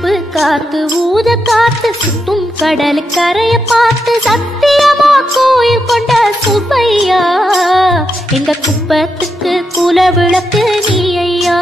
உப்பு காத்து ஊத காத்து சுத்தும் கடல் கரைய பார்த்து சத்தியமா கோயில் கொண்ட சுப்பையா? எங்க குப்பத்துக்கு குல விளக்கு நீ ஐயா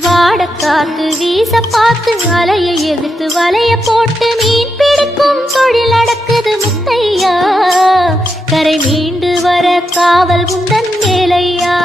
வாட காத்து வீச பார்த்து அலைய எதிர்த்து வலைய போட்டு மீன் பிடிக்கும் தொழில் அடக்குது முத்தையா? கரை மீண்டு வர காவல் உந்தன் மேலையா?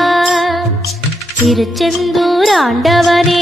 திருச்செந்தூர் ஆண்டவனே